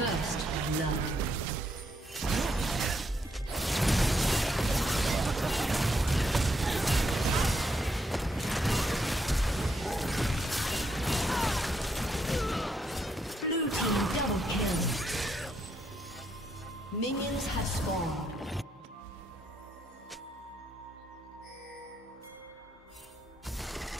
First blood.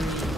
Mm-hmm.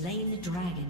Slain the dragon.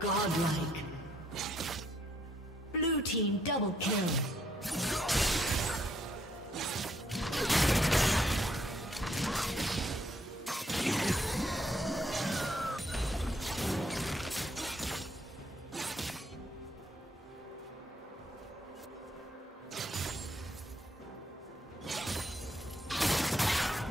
Godlike. Blue team double kill. kill.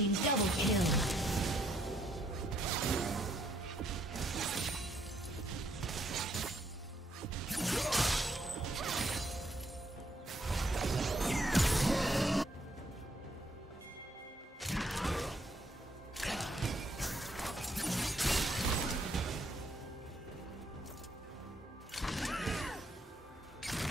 Team double kill.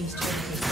Red Team's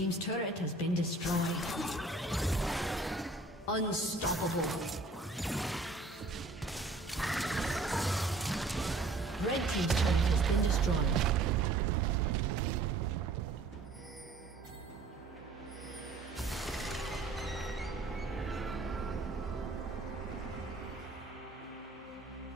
team's turret has been destroyed. Unstoppable. Red team's turret has been destroyed.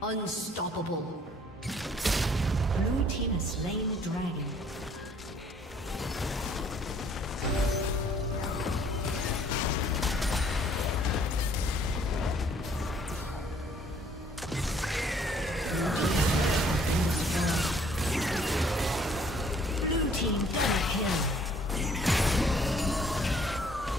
Unstoppable. Blue team has slain the dragon.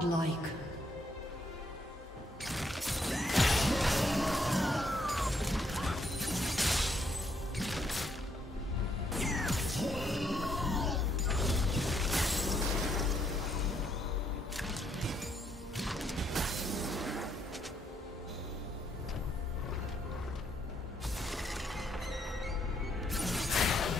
Godlike.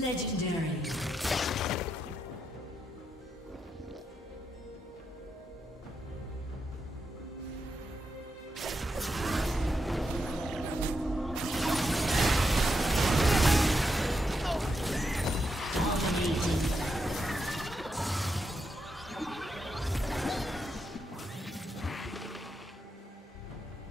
Legendary.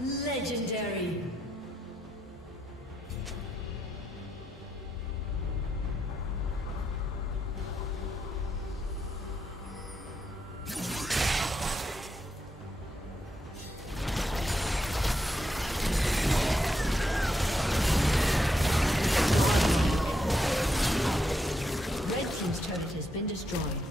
Legendary.